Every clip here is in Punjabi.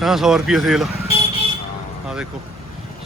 ਤਾਂ 100 ਰੁਪਏ ਸੇਲ ਆ। ਦੇਖੋ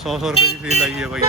100 100 ਰੁਪਏ ਦੀ ਸੇਲ ਆਈ ਹੈ ਬਾਈ।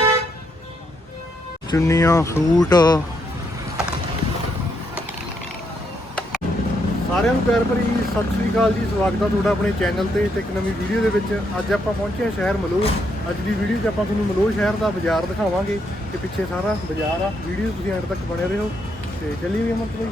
ਚੁੰਨੀਆਂ ਸੂਟ ਸਾਰਿਆਂ ਨੂੰ ਪਿਆਰ ਭਰੀ ਸਤਿ ਸ੍ਰੀ ਅਕਾਲ ਜੀ। ਸਵਾਗਤ ਹੈ ਤੁਹਾਡਾ ਆਪਣੇ ਚੈਨਲ ਤੇ ਤੇ ਇੱਕ ਨਵੀਂ ਵੀਡੀਓ ਦੇ ਵਿੱਚ। ਅੱਜ ਆਪਾਂ ਪਹੁੰਚੇ ਹਾਂ ਸ਼ਹਿਰ ਮਲੋਹ। ਅੱਜ ਦੀ ਵੀਡੀਓ 'ਚ ਆਪਾਂ ਤੁਹਾਨੂੰ ਮਲੋਹ ਸ਼ਹਿਰ ਦਾ ਬਾਜ਼ਾਰ ਦਿਖਾਵਾਂਗੇ। ਤੇ ਪਿੱਛੇ ਸਾਰਾ ਬਾਜ਼ਾਰ ਆ। ਵੀਡੀਓ ਤੁਸੀਂ ਐਂਡ ਤੱਕ ਬਣੇ ਰਹੋ। ਤੇ ਚੱਲੀਏ ਵੀ ਅਮਰਤ ਬਾਈ।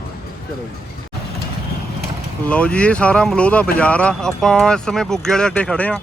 ਚਲੋ ਜੀ। ਲਓ ਜੀ ਇਹ ਸਾਰਾ ਮਲੂਹ ਦਾ ਬਾਜ਼ਾਰ ਆ। ਆਪਾਂ ਇਸ ਸਮੇਂ ਬੁੱਗੇ ਵਾਲੇ ਅੱਡੇ ਖੜੇ ਆ।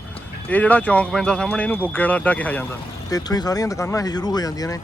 ਇਹ ਜਿਹੜਾ ਚੌਂਕ ਪੈਂਦਾ ਸਾਹਮਣੇ ਇਹਨੂੰ ਬੁੱਗੇ ਵਾਲਾ ਅੱਡਾ ਕਿਹਾ ਜਾਂਦਾ। ਤੇ ਇੱਥੋਂ ਹੀ ਸਾਰੀਆਂ ਦੁਕਾਨਾਂ ਇਹ ਸ਼ੁਰੂ ਹੋ ਜਾਂਦੀਆਂ ਨੇ।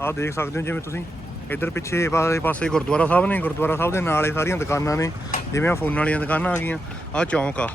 ਆਹ ਦੇਖ ਸਕਦੇ ਹੋ ਜਿਵੇਂ ਤੁਸੀਂ ਇੱਧਰ ਪਿੱਛੇ ਵਾਲੇ ਪਾਸੇ ਗੁਰਦੁਆਰਾ ਸਾਹਿਬ ਨੇ ਗੁਰਦੁਆਰਾ ਸਾਹਿਬ ਦੇ ਨਾਲ ਇਹ ਸਾਰੀਆਂ ਦੁਕਾਨਾਂ ਨੇ ਜਿਵੇਂ ਆ ਫੋਨਾਂ ਵਾਲੀਆਂ ਦੁਕਾਨਾਂ ਆ ਗਈਆਂ। ਆਹ ਚੌਂਕ ਆ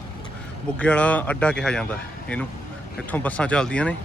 ਬੁੱਗੇ ਵਾਲਾ ਅੱਡਾ ਕਿਹਾ ਜਾਂਦਾ ਇਹਨੂੰ। ਇੱਥੋਂ ਬੱਸਾਂ ਚੱਲਦੀਆਂ ਨੇ।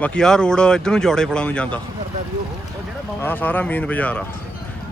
ਬਾਕੀ ਆਹ ਰੋਡ ਇੱਧਰ ਨੂੰ ਜੋੜੇ ਫਲਾਂ ਨੂੰ ਜਾਂਦਾ। ਆਹ ਸਾਰਾ ਮੇਨ ਬਾਜ਼ਾਰ ਆ।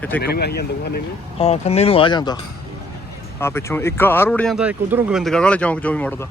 ਇੱਥੇ ਹਾਂ ਖੰਨੇ ਨੂੰ ਆ ਜਾਂਦਾ। ਆ ਪਿੱਛੋਂ ਇੱਕ ਆ ਰੋੜ ਜਾਂਦਾ ਇੱਕ ਉਧਰੋਂ ਗੋਬਿੰਦਗੜ੍ਹ ਵਾਲੇ ਚੌਂਕ ਚੋਂ ਵੀ ਮੁੜਦਾ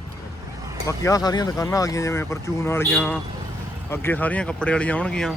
ਬਾਕੀ ਆ ਸਾਰੀਆਂ ਦੁਕਾਨਾਂ ਆ ਗਈਆਂ, ਜਿਵੇਂ ਪਰਚੂਨ ਵਾਲੀਆਂ, ਅੱਗੇ ਸਾਰੀਆਂ ਕੱਪੜੇ ਵਾਲੀਆਂ ਆਉਣਗੀਆਂ।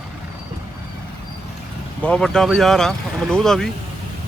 ਬਹੁਤ ਵੱਡਾ ਬਾਜ਼ਾਰ ਆ ਅਮਲੋਹ ਦਾ ਵੀ,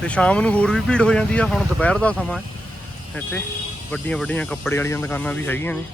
ਤੇ ਸ਼ਾਮ ਨੂੰ ਹੋਰ ਵੀ ਭੀੜ ਹੋ ਜਾਂਦੀ ਆ, ਹੁਣ ਦੁਪਹਿਰ ਦਾ ਸਮਾਂ ਹੈ। ਇੱਥੇ ਵੱਡੀਆਂ ਵੱਡੀਆਂ ਕੱਪੜੇ ਵਾਲੀਆਂ ਦੁਕਾਨਾਂ ਵੀ ਹੈਗੀਆਂ ਨੇ,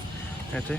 ਇੱਥੇ।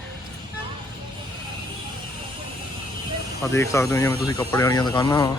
ਆ ਦੇਖ ਸਕਦੇ ਹੋ ਜਿਵੇਂ ਤੁਸੀਂ ਕੱਪੜੇ ਵਾਲੀਆਂ ਦੁਕਾਨਾਂ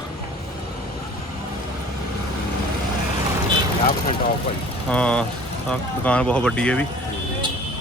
50% ਆਫ ਭਾਈ। ਹਾਂ, ਆਹ ਦੁਕਾਨ ਬਹੁਤ ਵੱਡੀ ਹੈ ਵੀ।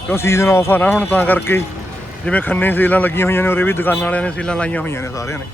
ਕਿਉਂ ਸੀਜ਼ਨ ਆਫ ਆ ਨਾ ਹੁਣ, ਤਾਂ ਕਰਕੇ ਜਿਵੇਂ ਖੰਨੇ ਸੇਲਾਂ ਲੱਗੀਆਂ ਹੋਈਆਂ ਨੇ, ਉਰੇ ਵੀ ਦੁਕਾਨਾਂ ਵਾਲਿਆਂ ਨੇ ਸੇਲਾਂ ਲਾਈਆਂ ਹੋਈਆਂ ਨੇ ਸਾਰਿਆਂ ਨੇ।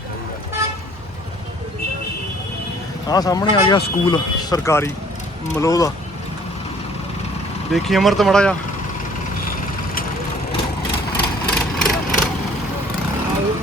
ਆਹ ਸਾਹਮਣੇ ਆ ਗਿਆ ਸਕੂਲ ਸਰਕਾਰੀ, ਮਲੋਹ ਦਾ। ਦੇਖੀ ਅਮਰਤ ਮੜਾ ਜਾ।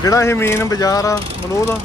ਜਿਹੜਾ ਇਹ ਮੇਨ ਬਾਜ਼ਾਰ ਆ, ਮਲੋਹ ਦਾ,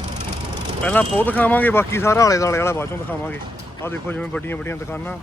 ਪਹਿਲਾਂ ਪੋਹ ਦਿਖਾਵਾਂਗੇ, ਬਾਕੀ ਸਾਰਾ ਆਲੇ ਦਾਲੇ ਵਾਲਾ ਬਾਅਦ ਚੋਂ ਦਿਖਾਵਾਂਗੇ। ਆਹ ਦੇਖੋ ਜਿਵੇਂ ਵੱਡੀਆਂ ਵੱਡੀਆਂ ਦੁਕਾਨਾਂ।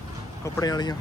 ਕੱਪੜਿਆਂ ਵਾਲੀਆਂ।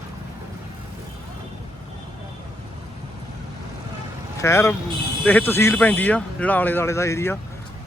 ਖੈਰ ਇਹ ਤਹਿਸੀਲ ਪੈਂਦੀ ਆ ਜਿਹੜਾ ਆਲੇ ਦਾਲੇ ਦਾ ਏਰੀਆ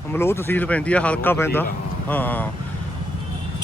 ਅਮਲੋਹ ਤਹਿਸੀਲ ਪੈਂਦੀ ਆ ਹਲਕਾ ਪੈਂਦਾ। ਹਾਂ।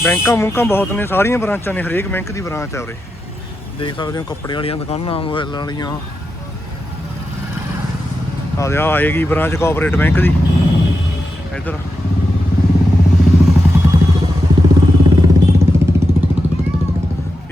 ਬੈਂਕਾਂ ਮੁੰਕਾਂ ਬਹੁਤ ਨੇ ਸਾਰੀਆਂ ਬ੍ਰਾਂਚਾਂ ਨੇ ਹਰੇਕ ਬੈਂਕ ਦੀ ਬ੍ਰਾਂਚ ਆ ਉਰੇ। ਦੇਖ ਸਕਦੇ ਹੋ ਕੱਪੜੇ ਵਾਲੀਆਂ ਦੁਕਾਨਾਂ ਮੋਬਾਈਲ ਵਾਲੀਆਂ। ਆ ਦੇ ਆਏਗੀ ਬ੍ਰਾਂਚ ਕੋਆਪਰੇਟ ਬੈਂਕ ਦੀ। ਇੱਧਰ।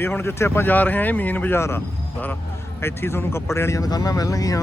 ਇਹ ਹੁਣ ਜਿੱਥੇ ਆਪਾਂ ਜਾ ਰਹੇ ਹਾਂ ਇਹ ਮੇਨ ਬਾਜ਼ਾਰ ਆ। ਸਾਰਾ। ਇੱਥੇ ਹੀ ਤੁਹਾਨੂੰ ਕੱਪੜੇ ਵਾਲੀਆਂ ਦੁਕਾਨਾਂ ਮਿਲਣਗੀਆਂ।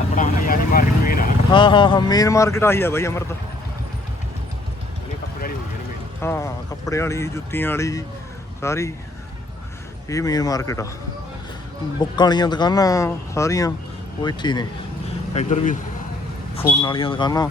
ਆਪਣਾ ਹੁਣ ਆਹੀ ਮਾਰਕੀਟ ਮੇਨ ਆ। ਹਾਂ ਹਾਂ ਹਾਂ ਮੇਨ ਮਾਰਕੀਟ ਆਹੀ ਆ ਬਾਈ ਅਮਰਤ। ਇਹ ਕੱਪੜੇ ਵਾਲੀ ਹੋਈ ਹੈ ਕੱਪੜੇ ਵਾਲੀ ਜੁੱਤੀਆਂ ਵਾਲੀ ਸਾਰੀ। ਇਹ ਮੇਨ ਮਾਰਕੀਟ ਆ। ਬੁੱਕਾਂ ਵਾਲੀਆਂ ਦੁਕਾਨਾਂ ਸਾਰੀਆਂ ਉਹ ਇੱਥੇ ਨੇ। ਇੱਧਰ ਵੀ ਫੋਨ ਵਾਲੀਆਂ ਦੁਕਾਨਾਂ।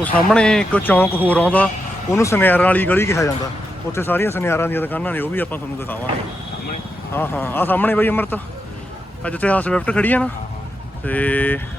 ਉਹ ਸਾਹਮਣੇ ਇੱਕ ਚੌਂਕ ਹੋਰ ਆਉਂਦਾ ਉਹਨੂੰ ਸੁਨਿਆਰਾਂ ਵਾਲੀ ਗਲੀ ਕਿਹਾ ਜਾਂਦਾ। ਉੱਥੇ ਸਾਰੀਆਂ ਸੁਨਿਆਰਾਂ ਦੀਆਂ ਦੁਕਾਨਾਂ ਨੇ ਉਹ ਵੀ ਆਪਾਂ ਤੁਹਾਨੂੰ ਦਿਖਾਵਾਂਗੇ। ਹਾਂ ਹਾਂ ਆ ਸਾਹਮਣੇ ਬਈ ਅਮਰਤ। ਅੱਜ ਜਿੱਥੇ ਆ ਸਵਿਫਟ ਖੜੀ ਆ ਨਾ ਤੇ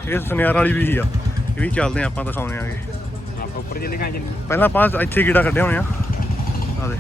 ਇਹ ਸੁਨਿਆਰ ਵਾਲੀ ਵੀ ਹੀ ਆ। ਇਹ ਵੀ ਚੱਲਦੇ ਆਪਾਂ ਦਿਖਾਉਣੇ ਆਗੇ। ਆਪਾਂ ਉੱਪਰ ਚੱਲੇ ਕਾਂ ਚੱਲੀ ਪਹਿਲਾਂ ਆਪਾਂ ਇੱਥੇ ਕੀੜਾ ਕੱਢੇ ਹੋਣੇ ਆ। ਆ ਦੇ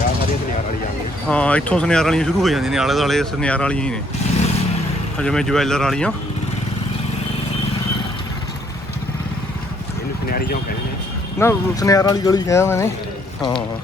ਯਾਰ ਸਾਰੀਆਂ ਸੁਨਿਆਰ ਵਾਲੀ ਆ। ਹਾਂ ਇੱਥੋਂ ਸੁਨਿਆਰ ਵਾਲੀਆਂ ਸ਼ੁਰੂ ਹੋ ਜਾਂਦੀਆਂ ਨੇ ਆਲੇ ਦੁਆਲੇ ਸੁਨਿਆਰ ਵਾਲੀਆਂ ਹੀ ਨੇ। ਜਿਵੇਂ ਜਵੈਲਰ ਵਾਲੀਆਂ। ਇਹਨੂੰ ਸੁਨਿਆਰੀ ਚੌਂਕ ਕਹਿੰਦੇ ਨੇ? ਨਾ ਸੁਨਿਆਰ ਵਾਲੀ ਗਲੀ ਕਹਿੰਦੇ ਨੇ। ਹਾਂ।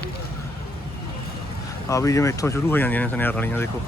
ਆ ਵੀ ਜਿਵੇਂ ਇੱਥੋਂ ਸ਼ੁਰੂ ਹੋ ਜਾਂਦੀਆਂ ਨੇ ਸੁਨਿਆਰ ਵਾਲੀਆਂ ਦੇਖੋ।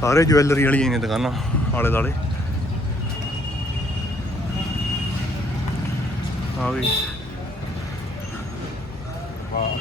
ਸਾਰੇ ਜਵੈਲਰੀ ਵਾਲੀਆਂ ਨੇ ਦੁਕਾਨਾਂ ਆਲੇ ਦਾਲੇ ਆ ਵੀ।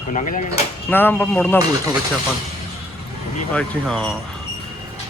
ਲੰਘ ਜਾਗੇ? ਨਾ ਆਪਾਂ ਮੁੜਨਾ ਪਊ ਬੱਚੇ ਆਪਾਂ। ਨੂੰ। ਇੱਥੇ, ਹਾਂ।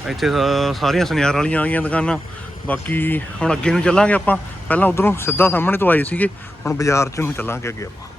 ਇੱਥੇ ਸਾਰੀਆਂ ਸੁਨਿਆਰ ਵਾਲੀਆਂ ਆ ਗਈਆਂ ਦੁਕਾਨਾਂ। ਬਾਕੀ ਹੁਣ ਅੱਗੇ ਨੂੰ ਚੱਲਾਂਗੇ ਆਪਾਂ। ਪਹਿਲਾਂ ਉਧਰੋਂ ਸਿੱਧਾ ਸਾਹਮਣੇ ਤੋਂ ਆਏ ਸੀਗੇ। ਹੁਣ ਬਾਜ਼ਾਰ ਚ ਨੂੰ ਚੱਲਾਂਗੇ ਅੱਗੇ ਆਪਾਂ।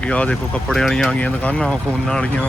ਬਾਕੀ ਆ ਦੇਖੋ ਕੱਪੜੇ ਵਾਲੀਆਂ ਆ ਗਈਆਂ ਦੁਕਾਨਾਂ ਫੋਨਾਂ ਵਾਲੀਆਂ।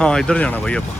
ਹਾਂ ਇੱਧਰ ਜਾਣਾ ਬਾਈ ਆਪਾਂ।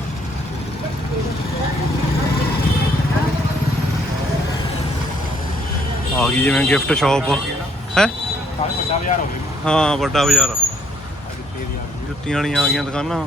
ਆ ਗਈ ਜਿਵੇਂ ਗਿਫਟ ਸ਼ਾਪ ਹੈ? ਹੋ ਵੱਡਾ ਬਾਜ਼ਾਰ ਆ। ਜੁੱਤੀਆਂ ਵਾਲੀਆਂ ਆ ਗਈਆਂ ਦੁਕਾਨਾਂ।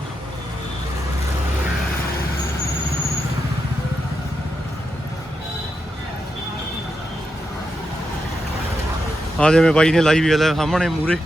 ਆ ਜਿਵੇਂ ਬਾਈ ਨੇ ਲਾਈ ਵੀ ਲੈ ਸਾਹਮਣੇ ਮੂਰੇ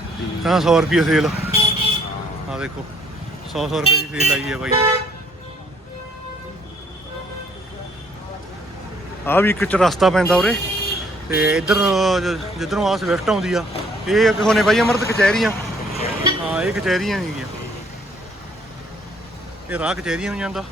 ਤਾਂ 100 ਰੁਪਏ ਸੇਲ। ਆ ਦੇਖੋ 100 100 ਰੁਪਏ ਦੀ ਸੇਲ ਲਾਈ ਹੈ ਬਾਈ ਆ ਵੀ ਇੱਕ ਚ ਰਸਤਾ ਪੈਂਦਾ ਉਰੇ। ਤੇ ਇੱਧਰ ਜਿੱਧਰੋਂ ਆ ਸਵਿਫਟ ਆਉਂਦੀ ਆ ਇਹ ਅੱਗੇ ਹੋਣੇ ਬਾਈ ਅਮਰਤ ਕਚਹਿਰੀਆਂ। ਹਾਂ ਇਹ ਕਚਹਿਰੀਆਂ ਨਹੀਂ ਗਿਆ ਇਹ ਰਾਹ ਕਚਹਿਰੀਆਂ ਨੂੰ ਜਾਂਦਾ।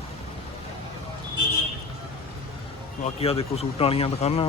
ਬਾਕੀ ਆ ਦੇਖੋ ਸੂਟਾਂ ਵਾਲੀਆਂ ਦੁਕਾਨਾਂ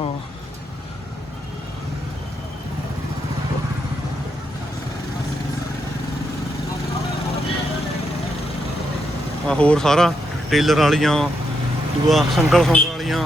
ਆ ਹੋਰ ਸਾਰਾ ਟੇਲਰ ਵਾਲੀਆਂ, ਦੂਆ ਸੰਗਲ ਸੰਗਲ ਵਾਲੀਆਂ।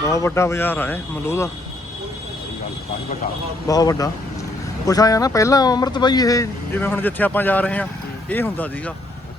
ਬਹੁਤ ਵੱਡਾ ਬਾਜ਼ਾਰ ਆ ਇਹ ਮਲੋ ਦਾ। ਬਹੁਤ ਵੱਡਾ। ਕੁਛ ਆਇਆ ਨਾ, ਪਹਿਲਾਂ ਅਮਰਤ ਬਾਈ ਇਹ, ਜਿਵੇਂ ਹੁਣ ਜਿੱਥੇ ਆਪਾਂ ਜਾ ਰਹੇ ਆ ਇਹ ਹੁੰਦਾ ਸੀਗਾ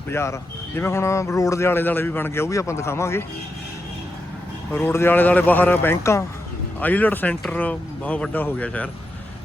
ਬਾਜ਼ਾਰ। ਜਿਵੇਂ ਹੁਣ ਰੋਡ ਦੇ ਆਲੇ ਦੁਆਲੇ ਵੀ ਬਣ ਗਿਆ, ਉਹ ਵੀ ਆਪਾਂ ਦਿਖਾਵਾਂਗੇ। ਰੋਡ ਦੇ ਆਲੇ ਦੁਆਲੇ ਬਾਹਰ ਬੈਂਕਾਂ ਆਈਲੈਟ ਸੈਂਟਰ, ਬਹੁਤ ਵੱਡਾ ਹੋ ਗਿਆ ਸ਼ਹਿਰ।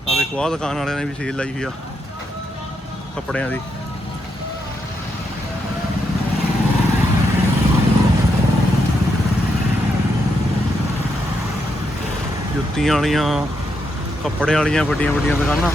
ਆ ਦੇਖੋ, ਆਹ ਦੁਕਾਨ ਵਾਲਿਆਂ ਨੇ ਵੀ ਸੇਲ ਲਾਈ ਹੋਈ ਆ, ਕੱਪੜਿਆਂ ਦੀ। ਜੁੱਤੀਆਂ ਵਾਲੀਆਂ ਕੱਪੜੇ ਵਾਲੀਆਂ ਵੱਡੀਆਂ ਵੱਡੀਆਂ ਦੁਕਾਨਾਂ।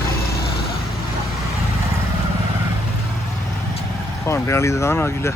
ਭਾਂਡੇ ਵਾਲੀ ਦੁਕਾਨ ਆ ਗਈ ਲੈ।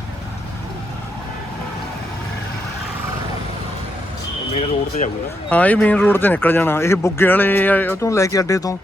ਮੇਰੇ ਰੋਡ ਤੇ ਜਾਊਗਾ। ਹਾਂ ਇਹ ਮੇਨ ਰੋਡ ਤੇ ਨਿਕਲ ਜਾਣਾ। ਇਹ ਬੁੱਗੇ ਵਾਲੇ ਤੋਂ ਲੈ ਕੇ ਅੱਡੇ ਤੋਂ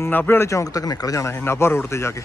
ਨਾਭੇ ਵਾਲੇ ਚੌਂਕ ਤੱਕ ਨਿਕਲ ਜਾਣਾ ਇਹ ਨਾਭਾ ਰੋਡ ਤੇ ਜਾ ਕੇ।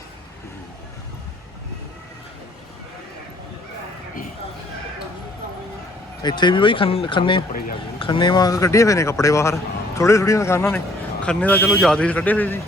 ਇੱਥੇ ਵੀ ਬਈ ਖੰਨ- ਖੰਨੇ ਵਾਂਗ ਕੱਢੇ ਹੋਏ ਨੇ ਕੱਪੜੇ ਬਾਹਰ। ਥੋੜੇ ਥੋੜੀਆਂ ਦੁਕਾਨਾਂ ਨੇ। ਖੰਨੇ ਦਾ ਚਲੋ ਜ਼ਿਆਦਾ ਹੀ ਕੱਢੇ ਹੋਏ ਸੀ।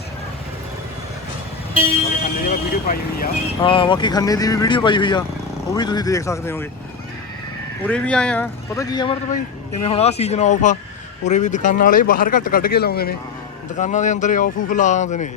ਖੰਨੇ ਦੀ ਵੀਡੀਓ ਪਾਈ ਹੋਈ ਆ। ਹਾਂ ਬਾਕੀ ਖੰਨੇ ਦੀ ਵੀ ਵੀਡੀਓ ਪਾਈ ਹੋਈ ਆ। ਉਹ ਵੀ ਤੁਸੀਂ ਦੇਖ ਸਕਦੇ ਹੋਗੇ। ਉਰੇ ਵੀ ਆਏ ਆ। ਪਤਾ ਕੀ ਅਮਰਤ ਭਾਈ? ਜਿਵੇਂ ਹੁਣ ਆਹ ਸੀਜ਼ਨ ਆਫ ਆ ਉਰੇ ਵੀ ਦੁਕਾਨਾਂ ਵਾਲੇ ਬਾਹਰ ਘੱਟ ਕੱਢ ਕੇ ਲਾਉਂਦੇ ਨੇ। ਦੁਕਾਨਾਂ ਦੇ ਅੰਦਰ ਆਫ ਉਫ ਲਾ ਆਉਂਦੇ ਨੇ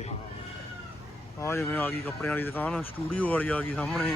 ਆ ਜਿਵੇਂ ਆ ਗਈ ਕੱਪੜਿਆਂ ਵਾਲੀ ਦੁਕਾਨ ਸਟੂਡੀਓ ਵਾਲੀ ਆ ਗਈ ਸਾਹਮਣੇ।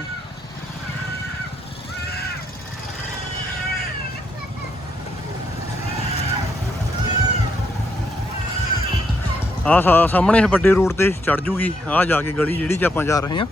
ਆ ਸਾਹਮਣੇ ਇਹ ਵੱਡੇ ਰੋਡ ਤੇ ਚੜ ਜੂਗੀ ਆ ਜਾ ਕੇ ਗਲੀ ਜਿਹੜੀ ਚ ਆਪਾਂ ਜਾ ਰਹੇ ਹਾਂ।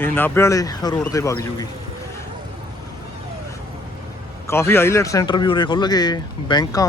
ਇਹ ਨਾਭੇ ਵਾਲੇ ਰੋਡ ਤੇ ਵਗ ਜੂਗੀ। ਕਾਫੀ ਆਈਲੈਟ ਸੈਂਟਰ ਵੀ ਉਰੇ ਖੁੱਲ ਗਏ ਬੈਂਕਾਂ।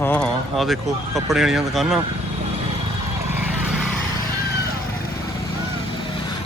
ਹਾਂ ਹਾਂ ਆ ਦੇਖੋ ਕੱਪੜੇ ਵਾਲੀਆਂ ਦੁਕਾਨਾਂ।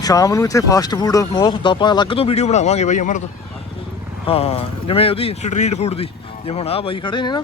ਸ਼ਾਮ ਨੂੰ ਇੱਥੇ ਫਾਸਟ ਫੂਡ ਬਹੁਤ ਹੁੰਦਾ ਆਪਾਂ ਅਲੱਗ ਤੋਂ ਵੀਡੀਓ ਬਣਾਵਾਂਗੇ ਬਾਈ ਅਮਰਤ। ਹਾਂ ਜਿਵੇਂ ਉਹਦੀ ਸਟਰੀਟ ਫੂਡ ਦੀ। ਜਿਵੇਂ ਹੁਣ ਆ ਬਾਈ ਖੜੇ ਨੇ ਨਾ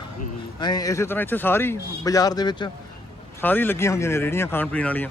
ਐ ਇਸੇ ਤਰ੍ਹਾਂ ਇੱਥੇ ਸਾਰੀ ਬਾਜ਼ਾਰ ਦੇ ਵਿੱਚ ਸਾਰੀ ਲੱਗੀਆਂ ਹੁੰਦੀਆਂ ਨੇ ਰੇੜੀਆਂ ਖਾਣ ਪੀਣ ਵਾਲੀਆਂ।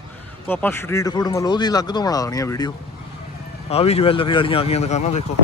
ਉਹ ਆਪਾਂ ਸਟਰੀਟ ਫੂਡ ਮਲੋ ਦੀ ਅਲੱਗ ਤੋਂ ਬਣਾ ਦੇਣੀ ਆ ਵੀਡੀਓ ਆ ਵੀ ਜਵੈਲਰੀ ਵਾਲੀਆਂ ਆ ਗਈਆਂ ਦੁਕਾਨਾਂ ਦੇਖੋ।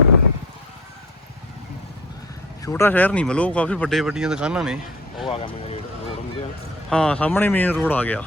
ਛੋਟਾ ਸ਼ਹਿਰ ਨਹੀਂ ਮਲੋ ਕਾਫੀ ਵੱਡੇ ਵੱਡੀਆਂ ਦੁਕਾਨਾਂ ਨੇ। ਉਹ ਆ ਗਿਆ ਮੇਰੇ ਰੋਡ ਹਾਂ ਸਾਹਮਣੇ ਮੇਨ ਰੋਡ ਆ ਗਿਆ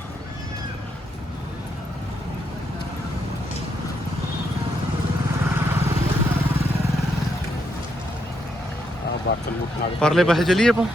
ਆ ਬਾਕਲ ਮੁੱਟ ਨਾਲ ਪਰਲੇ ਪਾਸੇ ਚੱਲੀਏ ਆਪਾਂ।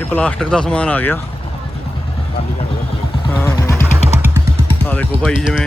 ਇਹ ਪਲਾਸਟਿਕ ਦਾ ਸਮਾਨ ਆ ਗਿਆ। ਹਾਂ। ਆ ਦੇਖੋ ਭਾਈ, ਜਿਵੇਂ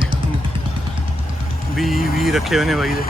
ਵੀ ਵੀ ਰੱਖੇ ਹੋਏ ਨੇ ਬਾਈ ਦੇ ਆ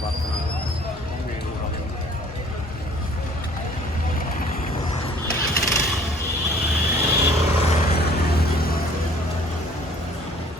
ਬਾਕਲ ਮੇਨ ਰੋਡ ਆ ਗਿਆ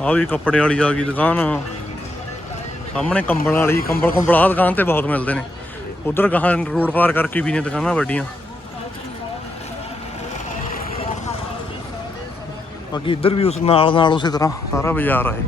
ਆ ਵੀ ਕੱਪੜੇ ਵਾਲੀ ਆ ਗਈ ਦੁਕਾਨ। ਸਾਹਮਣੇ ਕੰਬਲ ਵਾਲੀ, ਕੰਬਲ ਕੰਬਲ ਆਹ ਦੁਕਾਨ ਤੇ ਬਹੁਤ ਮਿਲਦੇ ਨੇ। ਉਧਰ ਗਾਹਾਂ ਰੋਡ ਪਾਰ ਕਰਕੇ ਵੀ ਨੇ ਦੁਕਾਨਾਂ ਵੱਡੀਆਂ। ਬਾਕੀ ਇੱਧਰ ਵੀ ਉਸ ਨਾਲ ਨਾਲ ਉਸੇ ਤਰ੍ਹਾਂ ਸਾਰਾ ਬਾਜ਼ਾਰ ਆ ਇਹ।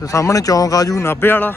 ਤੇ ਸਾਹਮਣੇ ਚੌਂਕ ਆ ਆਜੂ ਨਾਭੇ ਵਾਲਾ,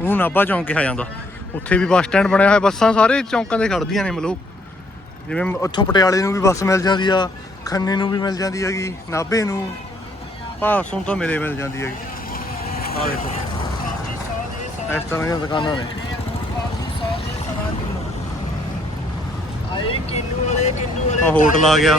ਉਹਨੂੰ ਨਾਭਾ ਚੌਂਕ ਕਿਹਾ ਜਾਂਦਾ। ਉੱਥੇ ਵੀ ਬੱਸ ਸਟੈਂਡ ਬਣਿਆ ਹੋਇਆ, ਬੱਸਾਂ ਸਾਰੇ ਚੌਂਕਾਂ ਤੇ ਖੜਦੀਆਂ ਨੇ ਮਲੋ ਜਿਵੇਂ ਉੱਥੋਂ ਪਟਿਆਲੇ ਨੂੰ ਵੀ ਬੱਸ ਮਿਲ ਜਾਂਦੀ ਆ, ਖੰਨੇ ਨੂੰ ਵੀ ਮਿਲ ਜਾਂਦੀ ਹੈਗੀ, ਨਾਭੇ ਨੂੰ ਭਾਸੋਂ ਤੋਂ ਮੇਰੇ ਮਿਲ ਜਾਂਦੀ ਹੈਗੀ। ਆ ਦੇਖੋ। ਇਸ ਤਰ੍ਹਾਂ ਦੀਆਂ ਦੁਕਾਨਾਂ ਨੇ। ਆਏ ਕਿੰਨੂ ਵਾਲੇ ਕਿੰਨੂ ਵਾਲੇ ਆ ਹੋਟਲ ਆ ਗਿਆ,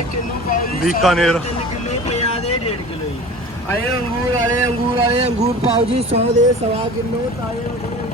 ਬੀਕਾਨੇਰ। ਕਿੰਨੂ 50 ਦੇ 1.5 ਕਿਲੋ ਜੀ ਆਏ ਅੰਗੂਰ ਵਾਲੇ ਅੰਗੂਰ ਵਾਲੇ, ਅੰਗੂਰ ਪਾਉ ਜੀ 100 ਦੇ ਸਵਾ ਕਿਲੋ ਤਾਏ ਅੰਗੂਰ।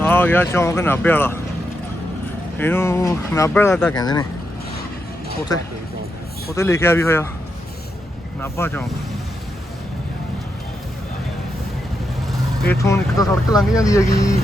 ਆ ਗਿਆ ਚੌਂਕ ਨਾਭੇ ਵਾਲਾ। ਇਹਨੂੰ ਨਾਭੇ ਵਾਲਾ ਅੱਡਾ ਕਹਿੰਦੇ ਨੇ। ਉੱਥੇ ਉੱਥੇ ਲਿਖਿਆ ਵੀ ਹੋਇਆ। ਨਾਭਾ ਚੌਂਕ। ਇਥੋਂ ਇੱਕ ਤਾਂ ਸੜਕ ਲੰਘ ਜਾਂਦੀ ਹੈਗੀ।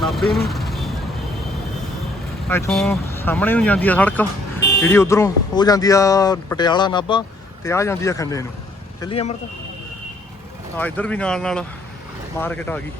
ਨਾਭੇ ਨੂੰ। ਇੱਥੋਂ ਸਾਹਮਣੇ ਨੂੰ ਜਾਂਦੀ ਆ ਸੜਕ। ਜਿਹੜੀ ਉਧਰੋਂ ਉਹ ਜਾਂਦੀ ਆ ਪਟਿਆਲਾ ਨਾਭਾ ਤੇ ਆ ਜਾਂਦੀ ਆ ਖੰਨੇ ਨੂੰ। ਚੱਲੀ ਅਮਰਤ? ਆ ਇੱਧਰ ਵੀ ਨਾਲ ਨਾਲ ਮਾਰਕੀਟ ਆ ਗਈ।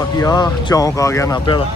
ਬਾਕੀ ਆ ਚੌਂਕ ਆ ਗਿਆ ਨਾਭੇ ਵਾਲਾ।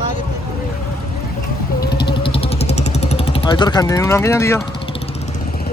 ਆ ਇੱਧਰ ਖੰਨੇ ਨੂੰ ਲੰਘ ਜਾਂਦੀ ਆ।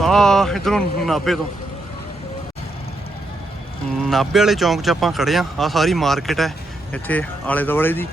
ਆ ਇਧਰੋਂ ਨਾਭੇ ਤੋਂ। ਨਾਭੇ ਵਾਲੇ ਚੌਂਕ 'ਚ ਆਪਾਂ ਖੜੇ ਆ। ਆ ਸਾਰੀ ਮਾਰਕੀਟ ਹੈ ਇੱਥੇ ਆਲੇ ਦੁਆਲੇ ਦੀ।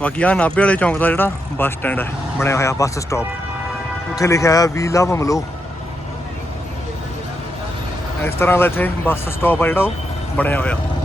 ਬਾਕੀ ਆ ਨਾਭੇ ਵਾਲੇ ਚੌਂਕ ਦਾ ਜਿਹੜਾ ਬੱਸ ਸਟੈਂਡ ਹੈ, ਬਣਿਆ ਹੋਇਆ ਬੱਸ ਸਟਾਪ। ਉੱਥੇ ਲਿਖਿਆ ਹੋਇਆ ਵੀਲਾ ਲਵ ਮਲੋ ਇਸ ਤਰ੍ਹਾਂ ਦਾ ਇੱਥੇ ਬੱਸ ਸਟਾਪ ਆ ਜਿਹੜਾ ਉਹ ਬਣਿਆ ਹੋਇਆ।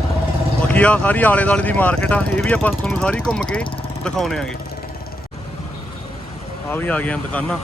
ਬਾਕੀ ਆ ਸਾਰੀ ਆਲੇ ਦੁਆਲੇ ਦੀ ਮਾਰਕੀਟ ਆ, ਇਹ ਵੀ ਆਪਾਂ ਤੁਹਾਨੂੰ ਸਾਰੀ ਘੁੰਮ ਕੇ ਦਿਖਾਉਣੇ ਆਗੇ। ਆ ਵੀ ਆ ਗਈਆਂ ਦੁਕਾਨਾਂ।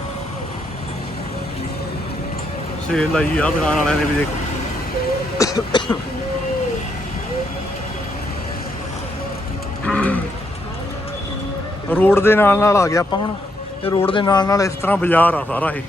ਸੇਲ ਲਾਈ ਆ ਦੁਕਾਨ ਵਾਲਿਆਂ ਨੇ ਵੀ ਦੇਖੋ। ਰੋਡ ਦੇ ਨਾਲ ਨਾਲ ਆ ਗਿਆ ਆਪਾਂ ਹੁਣ, ਤੇ ਰੋਡ ਦੇ ਨਾਲ ਨਾਲ ਇਸ ਤਰ੍ਹਾਂ ਬਾਜ਼ਾਰ ਆ ਸਾਰਾ ਇਹ।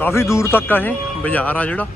ਕਾਫੀ ਦੂਰ ਤੱਕ ਆ ਇਹ ਬਾਜ਼ਾਰ ਆ ਜਿਹੜਾ।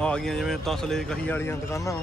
ਆ ਗਈਆਂ ਜਿਵੇਂ ਤਸਲੇ ਕਹੀ ਵਾਲੀਆਂ ਦੁਕਾਨਾਂ।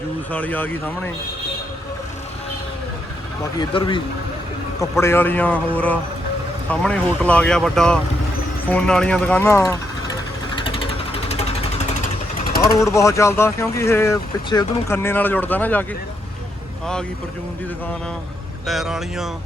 ਜੂਸ ਵਾਲੀ ਆ ਗਈ ਸਾਹਮਣੇ। ਬਾਕੀ ਇੱਧਰ ਵੀ ਕੱਪੜੇ ਵਾਲੀਆਂ ਹੋਰ ਆ। ਸਾਹਮਣੇ ਹੋਟਲ ਆ ਗਿਆ ਵੱਡਾ। ਫੋਨ ਵਾਲੀਆਂ ਦੁਕਾਨਾਂ। ਆ ਰੋਡ ਬਹੁਤ ਚੱਲਦਾ, ਕਿਉਂਕਿ ਇਹ ਪਿੱਛੇ ਉਧਰ ਨੂੰ ਖੰਨੇ ਨਾਲ ਜੁੜਦਾ ਨਾ ਜਾ ਕੇ। ਆ ਗਈ ਪਰਚੂਨ ਦੀ ਦੁਕਾਨ ਆ, ਟਾਇਰਾਂ ਵਾਲੀਆਂ।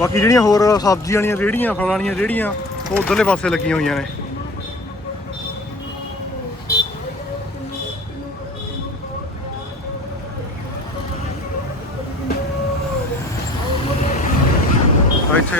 ਬਾਕੀ ਜਿਹੜੀਆਂ ਹੋਰ ਸਬਜ਼ੀ ਵਾਲੀਆਂ ਰੇੜੀਆਂ ਫਲਾਂ ਵਾਲੀਆਂ ਰੇੜੀਆਂ ਉਹ ਉਧਰਲੇ ਪਾਸੇ ਲੱਗੀਆਂ ਹੋਈਆਂ ਨੇ।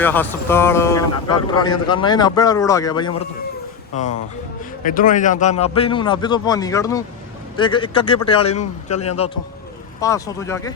ਆ ਹਸਪਤਾਲ, ਡਾਕਟਰ ਵਾਲੀਆਂ ਦੁਕਾਨਾਂ, ਇਹ ਨਾਭੇ ਵਾਲਾ ਰੋਡ ਆ ਗਿਆ ਬਾਈ ਅਮਰਤ। ਹਾਂ, ਇਧਰੋਂ ਇਹ ਜਾਂਦਾ ਨਾਭੇ ਨੂੰ, ਨਾਭੇ ਤੋਂ ਭਵਾਨੀਗੜ੍ਹ ਨੂੰ, ਤੇ ਇੱਕ- ਅੱਗੇ ਪਟਿਆਲੇ ਨੂੰ ਚੱਲ ਜਾਂਦਾ ਉੱਥੋਂ ਭਾਸੋਂ ਤੋਂ ਜਾ ਕੇ।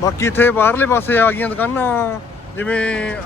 ਬਾਕੀ ਇੱਥੇ ਬਾਹਰਲੇ ਪਾਸੇ ਆ ਗਈਆਂ ਦੁਕਾਨਾਂ, ਜਿਵੇਂ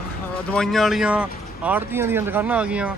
ਦਵਾਈਆਂ ਵਾਲੀਆਂ, ਆੜਤੀਆਂ ਦੀਆਂ ਦੁਕਾਨਾਂ ਆ ਗਈਆਂ,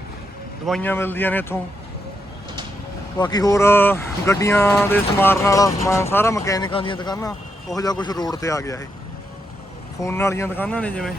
ਦਵਾਈਆਂ ਮਿਲਦੀਆਂ ਨੇ ਇੱਥੋਂ। ਬਾਕੀ ਹੋਰ ਗੱਡੀਆਂ ਦੇ ਸਮਾਰਨ ਵਾਲਾ ਸਮਾਨ ਸਾਰਾ ਮਕੈਨਿਕਾਂ ਦੀਆਂ ਦੁਕਾਨਾਂ, ਉਹ ਜਿਹਾ ਕੁਝ ਰੋਡ ਤੇ ਆ ਗਿਆ ਇਹ। ਫੋਨ ਵਾਲੀਆਂ ਦੁਕਾਨਾਂ ਨੇ ਜਿਵੇਂ।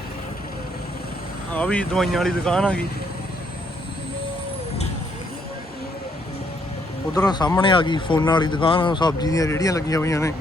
ਆ ਵੀ ਦਵਾਈਆਂ ਵਾਲੀ ਦੁਕਾਨ ਆ ਗਈ। ਉਧਰ ਸਾਹਮਣੇ ਆ ਗਈ ਫੋਨਾਂ ਵਾਲੀ ਦੁਕਾਨ, ਸਬਜ਼ੀ ਦੀਆਂ ਰੇੜੀਆਂ ਲੱਗੀਆਂ ਹੋਈਆਂ ਨੇ।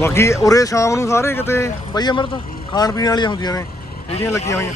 ਬਾਕੀ ਉਰੇ ਸ਼ਾਮ ਨੂੰ ਸਾਰੇ ਕਿਤੇ ਬਈ ਅਮਰਤ, ਖਾਣ ਪੀਣ ਵਾਲੀਆਂ ਹੁੰਦੀਆਂ ਨੇ, ਜਿਹੜੀਆਂ ਲੱਗੀਆਂ ਹੋਈਆਂ।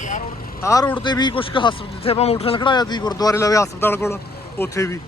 ਆਹ ਰੋਡ ਤੇ ਵੀ ਕੁਝ ਕੁ ਹਸਪ ਜਿੱਥੇ ਆਪਾਂ ਮੋਟਰਸਾਈਕਲ ਖੜਾਇਆ ਸੀ, ਗੁਰਦੁਆਰੇ ਲਵੇ ਹਸਪਤਾਲ ਕੋਲ, ਉੱਥੇ ਵੀ।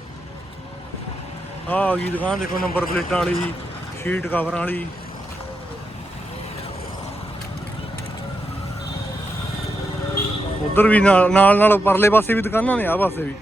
ਆਹ ਆ ਗਈ ਦੁਕਾਨ, ਦੇਖੋ ਨੰਬਰ ਪਲੇਟਾਂ ਵਾਲੀ ਸ਼ੀਟ ਕਵਰਾਂ ਵਾਲੀ। ਉਧਰ ਵੀ ਨਾਲ ਨਾਲ ਨਾਲ ਪਰਲੇ ਪਾਸੇ ਵੀ ਦੁਕਾਨਾਂ ਨੇ, ਆਹ ਪਾਸੇ ਵੀ।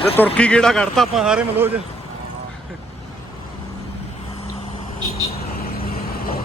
ਅੱਜ ਤੁਰਕੀ ਕਿਹੜਾ ਕੱਢਤਾ ਆਪਾਂ ਸਾਰੇ ਮਲੋਜ।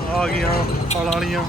ਆ ਗਈਆਂ ਫਲ ਵਾਲੀਆਂ।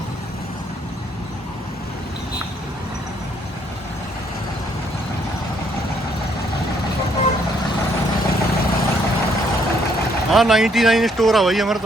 ਆ 99 ਸਟੋਰ ਆ ਬਾਈ ਅਮਰਤ,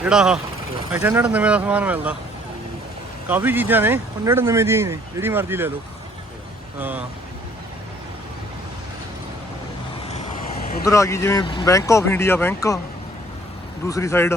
ਜਿਹੜਾ ਆ ਅੱਛਾ 99 ਦਾ ਸਮਾਨ ਮਿਲਦਾ। ਕਾਫੀ ਚੀਜ਼ਾਂ ਨੇ 99 ਦੀਆਂ ਹੀ ਨੇ, ਜਿਹੜੀ ਮਰਜ਼ੀ ਲੈ ਲਓ। ਹਾਂ। ਉਧਰ ਆ ਗਈ ਜਿਵੇਂ ਬੈਂਕ ਆਫ ਇੰਡੀਆ ਬੈਂਕ ਦੂਸਰੀ ਸਾਈਡ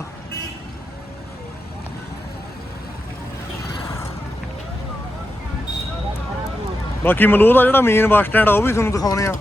ਬਾਕੀ ਮਲੂਹ ਦਾ ਜਿਹੜਾ ਮੇਨ ਬੱਸ ਸਟੈਂਡ ਆ, ਉਹ ਵੀ ਤੁਹਾਨੂੰ ਦਿਖਾਉਣੇ ਆ।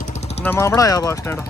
ਨਵਾਂ ਬਣਾਇਆ ਬੱਸ ਸਟੈਂਡ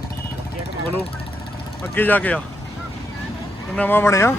ਮਲੋ ਅੱਗੇ ਜਾ ਕੇ ਆ। ਨਵਾਂ ਬਣਿਆ।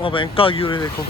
ਉਹ ਬੈਂਕ ਆ ਗਈ ਉਰੇ, ਦੇਖੋ।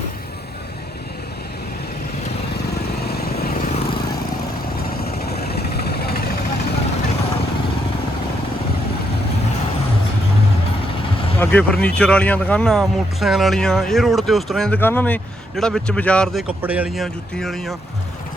ਅੱਗੇ ਫਰਨੀਚਰ ਵਾਲੀਆਂ ਦੁਕਾਨਾਂ, ਮੋਟਰਸਾਈਕਲ ਵਾਲੀਆਂ, ਇਹ ਰੋਡ ਤੇ ਉਸ ਤਰ੍ਹਾਂ ਦੀਆਂ ਦੁਕਾਨਾਂ ਨੇ, ਜਿਹੜਾ ਵਿੱਚ ਬਾਜ਼ਾਰ ਦੇ ਕੱਪੜੇ ਵਾਲੀਆਂ, ਜੁੱਤੀ ਵਾਲੀਆਂ,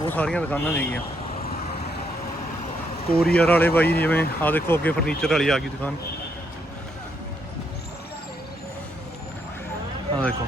ਉਹ ਸਾਰੀਆਂ ਦੁਕਾਨਾਂ ਨੇਗੀਆਂ ਕੋਰੀਅਰ ਵਾਲੇ ਬਾਈ ਜਿਵੇਂ ਆ ਦੇਖੋ ਅੱਗੇ ਫਰਨੀਚਰ ਵਾਲੀ ਆ ਗਈ ਦੁਕਾਨ। ਆ ਦੇਖੋ,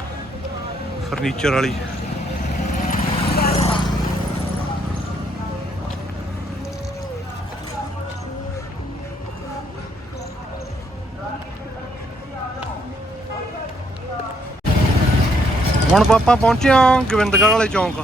ਫਰਨੀਚਰ ਵਾਲੀ। ਹੁਣ ਆਪਾਂ ਪਹੁੰਚੇ ਹਾਂ ਗੋਬਿੰਦਗੜ੍ਹ ਵਾਲੇ ਚੌਂਕ।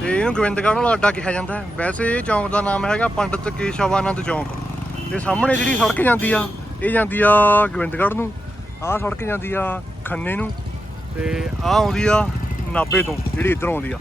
ਤੇ ਇਹਨੂੰ ਗੋਬਿੰਦਗੜ੍ਹ ਵਾਲਾ ਅੱਡਾ ਕਿਹਾ ਜਾਂਦਾ ਹੈ। ਵੈਸੇ ਇਹ ਚੌਂਕ ਦਾ ਨਾਮ ਹੈਗਾ ਪੰਡਿਤ ਕੇਸ਼ਵਾਨੰਦ ਚੌਂਕ। ਤੇ ਸਾਹਮਣੇ ਜਿਹੜੀ ਸੜਕ ਜਾਂਦੀ ਆ, ਇਹ ਜਾਂਦੀ ਆ ਗੋਬਿੰਦਗੜ੍ਹ ਨੂੰ। ਆਹ ਸੜਕ ਜਾਂਦੀ ਆ ਖੰਨੇ ਨੂੰ। ਤੇ ਆਹ ਆਉਂਦੀ ਆ ਨਾਬੇ ਤੋਂ, ਜਿਹੜੀ ਇੱਧਰ ਆਉਂਦੀ ਆ।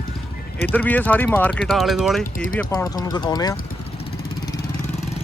ਇੱਧਰ ਵੀ ਇਹ ਸਾਰੀ ਮਾਰਕੀਟ ਆਲੇ ਦੁਆਲੇ, ਇਹ ਵੀ ਆਪਾਂ ਹੁਣ ਤੁਹਾਨੂੰ ਦਿਖਾਉਨੇ ਆ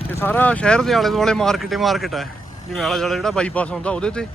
ਇਹ ਸਾਰਾ ਸ਼ਹਿਰ ਦੇ ਆਲੇ ਦੁਆਲੇ ਮਾਰਕੀਟ ਹੀ ਮਾਰਕੀਟ ਹੈ। ਜਿਵੇਂ ਆਲਾ ਦੁਆਲਾ ਜਿਹੜਾ ਬਾਈਪਾਸ ਆਉਂਦਾ ਉਹਦੇ ਤੇ।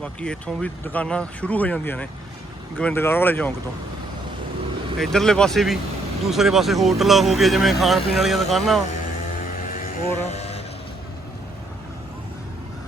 ਬਾਕੀ ਇੱਥੋਂ ਵੀ ਦੁਕਾਨਾਂ ਸ਼ੁਰੂ ਹੋ ਜਾਂਦੀਆਂ ਨੇ। ਗੋਬਿੰਦਗੜ੍ਹ ਵਾਲੇ ਚੌਂਕ ਤੋਂ। ਇਧਰਲੇ ਪਾਸੇ ਵੀ, ਦੂਸਰੇ ਪਾਸੇ ਹੋਟਲ ਹੋ ਗਏ ਜਿਵੇਂ ਖਾਣ ਪੀਣ ਵਾਲੀਆਂ ਦੁਕਾਨਾਂ। ਹੋਰ।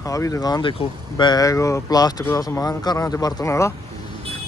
ਆ ਵੀ ਦੁਕਾਨ ਦੇਖੋ, ਬੈਗ, ਪਲਾਸਟਿਕ ਦਾ ਸਮਾਨ, ਘਰਾਂ 'ਚ ਵਰਤਣ ਵਾਲਾ,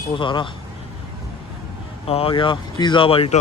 ਉਹ ਸਾਰਾ। ਆ ਗਿਆ ਪੀਜ਼ਾ ਵਾਈਟ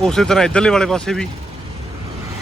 ਉਸੇ ਤਰ੍ਹਾਂ ਇਧਰਲੇ ਵਾਲੇ ਪਾਸੇ ਵੀ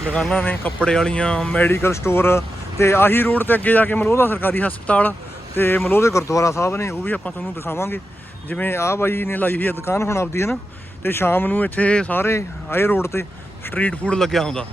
ਦੁਕਾਨਾਂ ਨੇ, ਕੱਪੜੇ ਵਾਲੀਆਂ ਮੈਡੀਕਲ ਸਟੋਰ ਤੇ ਆਹੀ ਰੋਡ ਤੇ ਅੱਗੇ ਜਾ ਕੇ ਮਲੋਹ ਦਾ ਸਰਕਾਰੀ ਹਸਪਤਾਲ। ਤੇ ਮਲੋਹ ਦੇ ਗੁਰਦੁਆਰਾ ਸਾਹਿਬ ਨੇ ਉਹ ਵੀ ਆਪਾਂ ਤੁਹਾਨੂੰ ਦਿਖਾਵਾਂਗੇ। ਜਿਵੇਂ ਆਹ ਬਾਈ ਨੇ ਲਾਈ ਹੋਈ ਆ ਦੁਕਾਨ ਹੁਣ ਆਪਦੀ ਹੈ ਨਾ ਤੇ ਸ਼ਾਮ ਨੂੰ ਇੱਥੇ ਸਾਰੇ ਆਏ ਰੋਡ ਤੇ ਸਟਰੀਟ ਫੂਡ ਲੱਗਿਆ ਹੁੰਦਾ।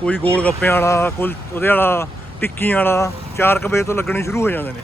ਕੋਈ ਗੋਲ ਗੱਪਿਆਂ ਵਾਲਾ ਕੋਈ ਉਹਦੇ ਵਾਲਾ ਟਿੱਕੀਆਂ ਵਾਲਾ 4 ਵਜੇ ਤੋਂ ਲੱਗਣੇ ਸ਼ੁਰੂ ਹੋ ਜਾਂਦੇ ਨੇ।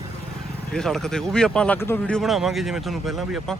ਇਹ ਸੜਕ ਤੇ ਉਹ ਵੀ ਆਪਾਂ ਅਲੱਗ ਤੋਂ ਵੀਡੀਓ ਬਣਾਵਾਂਗੇ ਜਿਵੇਂ ਤੁਹਾਨੂੰ ਪਹਿਲਾਂ ਵੀ ਆਪਾਂ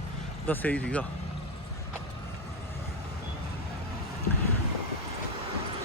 ਦੱਸਿਆ ਹੀ ਸੀਗਾ।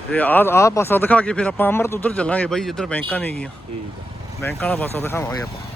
ਤੇ ਆਹ ਆਹ ਪਾਸਾ ਦਿਖਾ ਕੇ ਫਿਰ ਆਪਾਂ ਅਮਰਤ ਉਧਰ ਚੱਲਾਂਗੇ ਬਾਈ ਜਿੱਧਰ ਬੈਂਕਾਂ ਨੇ ਗੀਆਂ। ਠੀਕ ਆ। ਬੈਂਕਾਂ ਵਾਲਾ ਪਾਸਾ ਦਿਖਾਵਾਂਗੇ ਆਪਾਂ।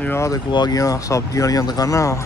ਇਹ ਆਹ ਦੇਖੋ ਆ ਗਈਆਂ ਸਬਜ਼ੀਆਂ ਵਾਲੀਆਂ ਦੁਕਾਨਾਂ।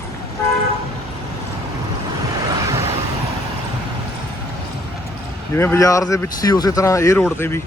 ਜਿਵੇਂ ਬਾਜ਼ਾਰ ਦੇ ਵਿੱਚ ਸੀ ਉਸੇ ਤਰ੍ਹਾਂ ਇਹ ਰੋਡ ਤੇ ਵੀ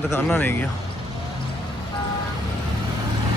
ਦੁਕਾਨਾਂ ਨੇਗੀਆਂ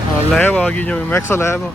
ਆ ਲੈਬ ਆ ਗਈ ਜਿਵੇਂ ਮੈਕਸ ਲੈਬ।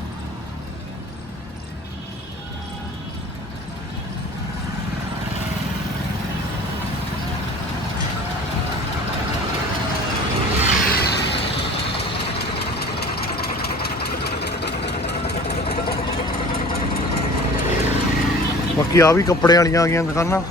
ਬਾਕੀ ਆ ਵੀ ਕੱਪੜੇ ਵਾਲੀਆਂ ਆ ਗਈਆਂ ਦੁਕਾਨਾਂ।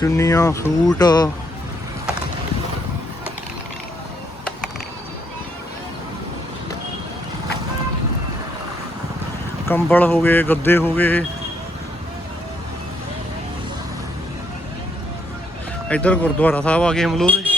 ਚੁੰਨੀਆਂ, ਸੂਟ। ਕੰਬਲ ਹੋ ਗਏ, ਗੱਦੇ ਹੋ ਗਏ। ਇੱਧਰ ਗੁਰਦੁਆਰਾ ਸਾਹਿਬ ਆ ਗਏ ਮਲੂ ਦੇ।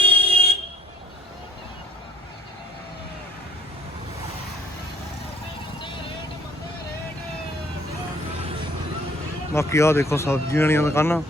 ਬਾਕੀ ਆ ਦੇਖੋ ਸਬਜ਼ੀਆਂ ਵਾਲੀਆਂ ਦੁਕਾਨਾਂ।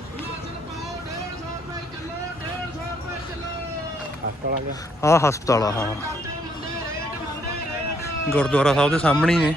ਹਸਪਤਾਲ ਆ ਹਸਪਤਾਲ ਆ, ਹਾਂ। ਗੁਰਦੁਆਰਾ ਸਾਹਿਬ ਦੇ ਸਾਹਮਣੇ ਹੀ ਨੇ।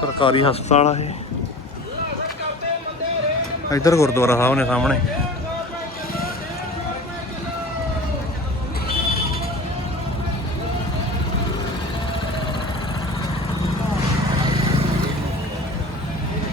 ਸਰਕਾਰੀ ਹਸਪਤਾਲ ਆ ਇਹ। ਇੱਧਰ ਗੁਰਦੁਆਰਾ ਸਾਹਿਬ ਨੇ ਸਾਹਮਣੇ।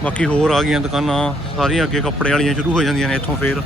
ਬਾਕੀ ਹੋਰ ਆ ਗਈਆਂ ਦੁਕਾਨਾਂ, ਸਾਰੀਆਂ ਅੱਗੇ ਕੱਪੜੇ ਵਾਲੀਆਂ ਸ਼ੁਰੂ ਹੋ ਜਾਂਦੀਆਂ ਨੇ ਇੱਥੋਂ ਫੇਰ।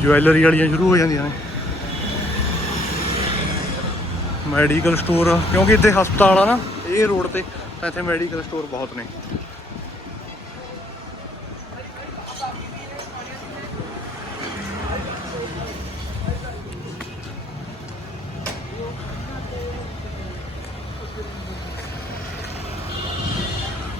ਜੁਐਲਰੀ ਵਾਲੀਆਂ ਸ਼ੁਰੂ ਹੋ ਜਾਂਦੀਆਂ ਨੇ। ਮੈਡੀਕਲ ਸਟੋਰ, ਕਿਉਂਕਿ ਇੱਥੇ ਹਸਪਤਾਲ ਆ ਨਾ, ਇਹ ਰੋਡ ਤੇ, ਤਾਂ ਇੱਥੇ ਮੈਡੀਕਲ ਸਟੋਰ ਬਹੁਤ ਨੇ।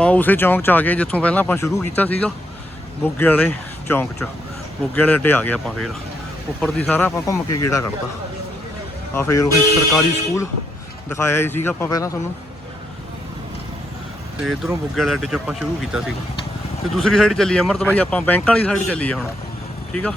ਆਪਾਂ ਉਸੇ ਚੌਂਕ 'ਚ ਆ ਗਏ ਜਿੱਥੋਂ ਪਹਿਲਾਂ ਆਪਾਂ ਸ਼ੁਰੂ ਕੀਤਾ ਸੀਗਾ। ਬੁੱਗੇ ਵਾਲੇ ਚੌਂਕ 'ਚ। ਬੁੱਗੇ ਵਾਲੇ ਅੱਡੇ ਆ ਗਏ ਆਪਾਂ ਫੇਰ। ਉੱਪਰ ਦੀ ਸਾਰਾ ਆਪਾਂ ਘੁੰਮ ਕੇ ਗੇੜਾ ਕੱਢਦਾ ਆ ਫੇਰ ਉਹ ਸਰਕਾਰੀ ਸਕੂਲ ਦਿਖਾਇਆ ਹੀ ਸੀਗਾ ਆਪਾਂ ਪਹਿਲਾਂ ਤੁਹਾਨੂੰ। ਤੇ ਇਧਰੋਂ ਬੁੱਗੇ ਵਾਲੇ ਅੱਡੇ 'ਚ ਆਪਾਂ ਸ਼ੁਰੂ ਕੀਤਾ ਸੀਗਾ। ਤੇ ਦੂਸਰੀ ਸਾਈਡ ਚੱਲੀ ਅਮਰਤ ਬਾਈ, ਆਪਾਂ ਬੈਂਕਾਂ ਵਾਲੀ ਸਾਈਡ ਚੱਲੀ ਹੁਣ। ਠੀਕ ਆ?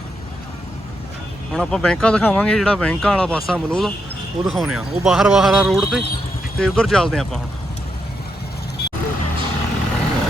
ਹੁਣ ਆਪਾਂ ਬੈਂਕਾਂ ਦਿਖਾਵਾਂਗੇ ਜਿਹੜਾ ਬੈਂਕਾਂ ਵਾਲਾ ਪਾਸਾ ਮਲੋਹ ਦਾ, ਉਹ ਦਿਖਾਉਨੇ ਆ। ਉਹ ਬਾਹਰ ਬਾਹਰ ਆ ਰੋਡ ਤੇ ਤੇ ਉਧਰ ਚੱਲਦੇ ਆ ਆਪਾਂ ਹੁਣ।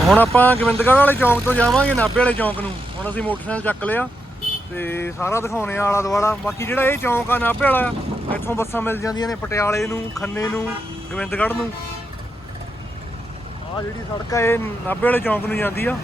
ਹੁਣ ਆਪਾਂ ਗੋਬਿੰਦਗੜ੍ਹ ਵਾਲੇ ਚੌਂਕ ਤੋਂ ਜਾਵਾਂਗੇ, ਨਾਭੇ ਵਾਲੇ ਚੌਂਕ ਨੂੰ। ਹੁਣ ਅਸੀਂ ਮੋਟਰਸਾਈਕਲ ਚੱਕ ਲਿਆ ਤੇ ਸਾਰਾ ਦਿਖਾਉਣੇ ਆ ਆਲਾ ਦੁਆਲਾ ਬਾਕੀ ਜਿਹੜਾ ਇਹ ਚੌਂਕ ਆ, ਨਾਭੇ ਵਾਲਾ, ਇੱਥੋਂ ਬੱਸਾਂ ਮਿਲ ਜਾਂਦੀਆਂ ਨੇ ਪਟਿਆਲੇ ਨੂੰ, ਖੰਨੇ ਨੂੰ, ਗੋਬਿੰਦਗੜ੍ਹ ਨੂੰ। ਆ ਜਿਹੜੀ ਸੜਕ ਆ, ਇਹ ਨਾਭੇ ਵਾਲੇ ਚੌਂਕ ਨੂੰ ਜਾਂਦੀ ਆ।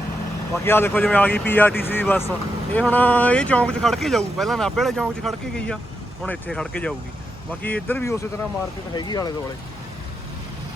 ਬਾਕੀ ਆ ਦੇਖੋ ਜਿਵੇਂ ਆ ਗਈ ਪੀਆਰਟੀਸੀ ਦੀ ਬੱਸ। ਇਹ ਹੁਣ ਇਹ ਚੌਂਕ 'ਚ ਖੜ ਕੇ ਜਾਊ। ਪਹਿਲਾਂ ਨਾਭੇ ਵਾਲੇ ਚੌਂਕ 'ਚ ਖੜ ਕੇ ਗਈ ਆ, ਹੁਣ ਇੱਥੇ ਖੜ ਕੇ ਜਾਊਗੀ। ਬਾਕੀ ਇੱਧਰ ਵੀ ਉਸੇ ਤਰ੍ਹਾਂ ਮਾਰਕੀਟ ਹੈਗੀ ਆਲੇ ਦੁਆਲੇ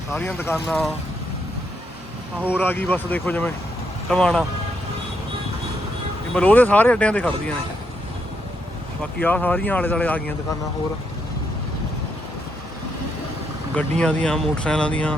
ਸਾਰੀਆਂ ਦੁਕਾਨਾਂ ਹੋਰ ਆ ਗਈ ਬਸ ਦੇਖੋ ਜਿਵੇਂ ਟਵਾਣਾ ਇਹ ਮਲੋਹ ਦੇ ਸਾਰੇ ਅੱਡਿਆਂ ਤੇ ਖੜਦੀਆਂ ਨੇ। ਬਾਕੀ ਆ ਸਾਰੀਆਂ ਆਲੇ ਦੁਆਲੇ ਆ ਗਈਆਂ ਦੁਕਾਨਾਂ ਹੋਰ। ਗੱਡੀਆਂ ਦੀਆਂ, ਮੋਟਰਸਾਈਕਲਾਂ ਦੀਆਂ।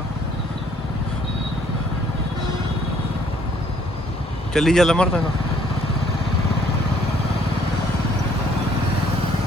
ਚੱਲੀ ਜਾ ਮਰ ਤਾਂ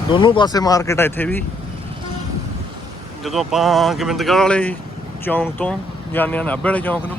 ਦੋਨੋਂ ਪਾਸੇ ਮਾਰਕੀਟ ਆ ਇੱਥੇ ਵੀ। ਜਦੋਂ ਆਪਾਂ ਗੋਬਿੰਦਗੜ੍ਹ ਵਾਲੇ ਚੌਂਕ ਤੋਂ ਜਾਂਦੇ ਆ ਨਾਭੇ ਵਾਲੇ ਚੌਂਕ ਨੂੰ।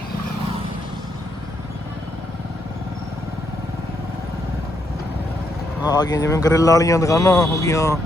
ਆ ਗਈਆਂ, ਜਿਵੇਂ ਗਰਿੱਲ ਵਾਲੀਆਂ ਦੁਕਾਨਾਂ ਹੋ ਗਈਆਂ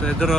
ਤੇ ਇੱਧਰ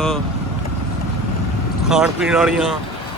ਖਾਣ ਪੀਣ ਵਾਲੀਆਂ।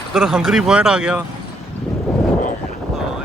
ਇੱਧਰ ਹੰਗਰੀ ਪੁਆਇੰਟ ਆ ਗਿਆ। ਹਾਂ,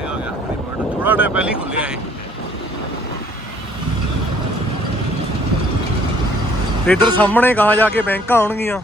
ਇਹ ਆ ਗਿਆ ਹੰਗਰੀ ਪੁਆਇੰਟ ਥੋੜਾ ਟਾਈਮ ਪਹਿਲਾਂ ਹੀ ਖੁੱਲਿਆ ਇਹ। ਤੇ ਇਧਰ ਸਾਹਮਣੇ ਕਹਾ ਜਾ ਕੇ ਬੈਂਕਾਂ ਆਉਣਗੀਆਂ।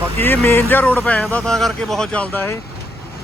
ਬਾਕੀ ਇਹ ਮੇਨ ਜਿਹਾ ਰੋਡ ਪੈ ਜਾਂਦਾ, ਤਾਂ ਕਰਕੇ ਬਹੁਤ ਚੱਲਦਾ ਇਹ।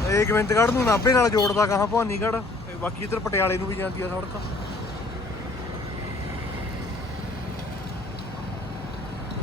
ਇਹ ਗੋਬਿੰਦਗੜ੍ਹ ਨੂੰ ਨਾਭੇ ਨਾਲ ਜੋੜਦਾ ਕਹਾਂ ਭਵਾਨੀਗੜ੍ਹ ਬਾਕੀ ਇੱਧਰ ਪਟਿਆਲੇ ਨੂੰ ਵੀ ਜਾਂਦੀ ਆ ਸੜਕ।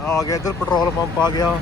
ਆ ਗਿਆ ਇੱਧਰ ਪੈਟਰੋਲ ਪੰਪ, ਆ ਗਿਆ।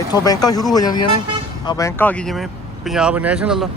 ਇੱਥੋਂ ਬੈਂਕਾਂ ਸ਼ੁਰੂ ਹੋ ਜਾਂਦੀਆਂ ਨੇ। ਆ ਬੈਂਕ ਆ ਗਈ ਜਿਵੇਂ ਪੰਜਾਬ ਨੈਸ਼ਨਲ।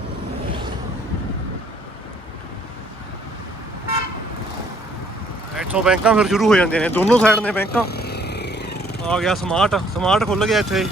ਇੱਥੋਂ ਬੈਂਕਾਂ ਫਿਰ ਸ਼ੁਰੂ ਹੋ ਜਾਂਦੀਆਂ ਨੇ। ਦੋਨੋਂ ਸਾਈਡ ਨੇ ਬੈਂਕਾਂ। ਆ ਗਿਆ ਸਮਾਰਟ ਸਮਾਰਟ ਖੁੱਲ ਗਿਆ ਇੱਥੇ।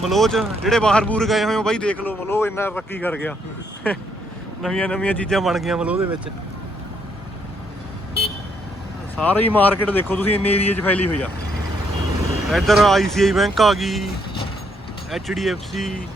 ਮਲੋਹ ਚ, ਜਿਹੜੇ ਬਾਹਰ ਬੂਰ ਗਏ ਹੋਏ ਹੋ ਬਾਈ ਦੇਖ ਲਓ, ਮਲੋਹ ਇੰਨਾ ਤਰੱਕੀ ਕਰ ਗਿਆ। ਨਵੀਆਂ ਨਵੀਆਂ ਚੀਜ਼ਾਂ ਬਣ ਗਈਆਂ ਮਲੋਹ ਦੇ ਵਿੱਚ। ਸਾਰੀ ਮਾਰਕੀਟ ਦੇਖੋ ਤੁਸੀਂ, ਇੰਨੇ ਏਰੀਆ 'ਚ ਫੈਲੀ ਹੋਈ ਆ। ਇੱਧਰ ਆਈਸੀਆਈ ਬੈਂਕ ਆ ਗਈ ਐਚਡੀਐਫਸੀ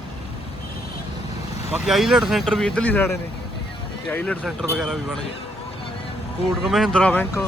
ਬਾਕੀ ਆਈਲੈਟ ਸੈਂਟਰ ਵੀ ਇਧਰਲੀ ਸਾਈਡ ਨੇ। ਤੇ ਆਈਲੈਟ ਸੈਂਟਰ ਵਗੈਰਾ ਵੀ ਬਣ ਗਏ। ਕੋਟਕ ਮਹਿੰਦਰਾ ਬੈਂਕ।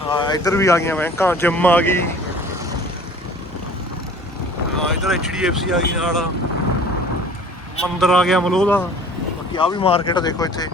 ਹਾਂ ਇੱਧਰ ਵੀ ਆ ਗਈਆਂ ਬੈਂਕਾਂ, ਜਿਮ ਆ ਗਈ। ਇੱਧਰ ਐਚਡੀਐਫਸੀ ਆ ਗਈ ਨਾਲ। ਮੰਦਰ ਆ ਗਿਆ ਮਲੋਹ ਦਾ। ਬਾਕੀ ਆ ਵੀ ਮਾਰਕੀਟ ਦੇਖੋ ਇੱਥੇ।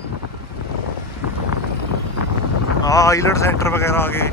ਆ ਆਈਲੈਟ ਸੈਂਟਰ ਵਗੈਰਾ ਆ ਗਏ।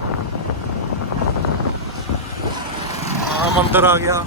ਆ ਮੰਦਰ ਆ ਗਿਆ।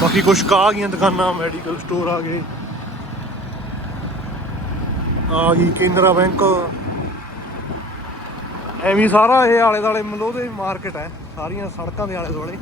ਬਾਕੀ ਕੁਝ ਕਾ ਗਈਆਂ ਦੁਕਾਨਾਂ ਮੈਡੀਕਲ ਸਟੋਰ ਆ ਗਏ। ਆ ਗਈ ਕੇਂਦਰਾ ਬੈਂਕ। ਐਵੇਂ ਸਾਰਾ ਇਹ ਆਲੇ ਦਾਲੇ ਮਲੋਹ ਦੇ ਮਾਰਕੀਟ ਹੈ ਸਾਰੀਆਂ ਸੜਕਾਂ ਦੇ ਆਲੇ ਦੁਆਲੇ।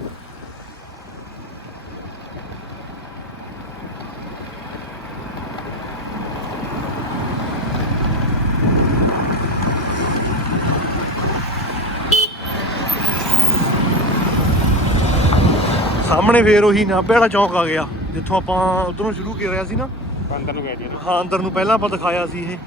ਸਾਹਮਣੇ ਫੇਰ ਉਹੀ ਨਾਭੇ ਵਾਲਾ ਚੌਂਕ ਆ ਗਿਆ ਜਿੱਥੋਂ ਆਪਾਂ ਉਧਰੋਂ ਸ਼ੁਰੂ ਕਰਿਆ ਸੀ ਨਾ। ਅੰਦਰ ਨੂੰ ਗਏ ਜੀ ਹਾਂ ਅੰਦਰ ਨੂੰ ਪਹਿਲਾਂ ਆਪਾਂ ਦਿਖਾਇਆ ਸੀ ਇਹ।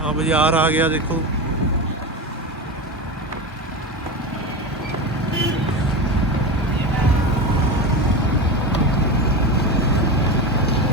ਆ ਬਾਜ਼ਾਰ ਆ ਗਿਆ, ਦੇਖੋ।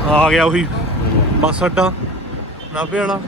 ਆ ਗਿਆ ਉਹੀ ਬੱਸ ਅੱਡਾ, ਨਾਭੇ ਵਾਲਾ।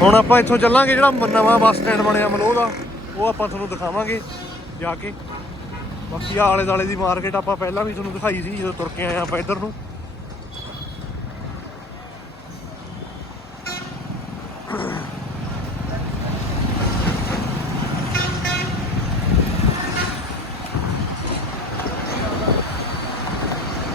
ਹੁਣ ਆਪਾਂ ਇੱਥੋਂ ਚੱਲਾਂਗੇ, ਜਿਹੜਾ ਨਵਾਂ ਬੱਸ ਸਟੈਂਡ ਬਣਿਆ ਮਲੋਹ ਦਾ, ਉਹ ਆਪਾਂ ਤੁਹਾਨੂੰ ਦਿਖਾਵਾਂਗੇ ਜਾ ਕੇ। ਬਾਕੀ ਆਲੇ ਦਾਲੇ ਦੀ ਮਾਰਕੀਟ ਆਪਾਂ ਪਹਿਲਾਂ ਵੀ ਤੁਹਾਨੂੰ ਦਿਖਾਈ ਸੀ, ਜਦੋਂ ਤੁਰ ਕੇ ਆਏ ਆਪਾਂ ਇੱਧਰ ਨੂੰ।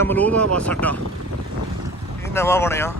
ਆ ਮਲੋਹ ਦਾ ਬੱਸ ਅੱਡਾ। ਇਹ ਨਵਾਂ ਬਣਿਆ।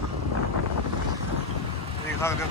ਦੇਖ ਸਕਦੇ ਹੋ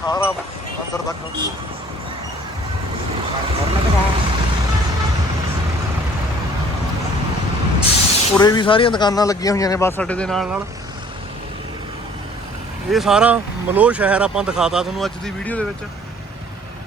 ਸਾਰਾ ਅੰਦਰ ਤੱਕ। ਉਰੇ ਵੀ ਸਾਰੀਆਂ ਦੁਕਾਨਾਂ ਲੱਗੀਆਂ ਹੋਈਆਂ ਨੇ ਬੱਸ ਅੱਡੇ ਦੇ ਨਾਲ ਨਾਲ। ਇਹ ਸਾਰਾ ਮਲੋਹ ਸ਼ਹਿਰ ਆਪਾਂ ਦਿਖਾਤਾ ਤੁਹਾਨੂੰ ਅੱਜ ਦੀ ਵੀਡੀਓ ਦੇ ਵਿੱਚ।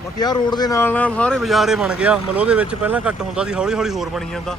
ਬਾਕੀ ਆਹ ਰੋਡ ਦੇ ਨਾਲ ਨਾਲ ਸਾਰੇ ਬਾਜ਼ਾਰੇ ਬਣ ਗਿਆ। ਮਲੋਹ ਦੇ ਵਿੱਚ ਪਹਿਲਾਂ ਘੱਟ ਹੁੰਦਾ ਸੀ ਹੌਲੀ ਹੌਲੀ ਹੋਰ ਬਣੀ ਜਾਂਦਾ।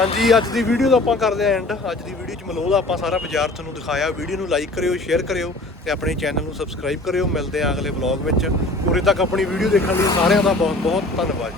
ਹਾਂਜੀ, ਅੱਜ ਦੀ ਵੀਡੀਓ ਦਾ ਆਪਾਂ ਕਰਦੇ ਆਂ ਐਂਡ ਅੱਜ ਦੀ ਵੀਡੀਓ ਚ ਮਲੋਹ ਦਾ ਆਪਾਂ ਸਾਰਾ ਬਾਜ਼ਾਰ ਤੁਹਾਨੂੰ ਦਿਖਾਇਆ। ਵੀਡੀਓ ਨੂੰ ਲਾਈਕ ਕਰਿਓ ਸ਼ੇਅਰ ਕਰਿਓ ਤੇ ਆਪਣੇ ਚੈਨਲ ਨੂੰ ਸਬਸਕ੍ਰਾਈਬ ਕਰਿਓ। ਮਿਲਦੇ ਆਂ ਅਗਲੇ ਵਲੌਗ ਵਿੱਚ। ਉਰੇ ਤੱਕ ਆਪਣੀ ਵੀਡੀਓ ਦੇਖਣ ਲਈ ਸਾਰਿਆਂ ਦਾ ਬਹੁਤ ਬਹੁਤ ਧੰਨਵਾਦ।